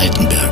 Altenberg.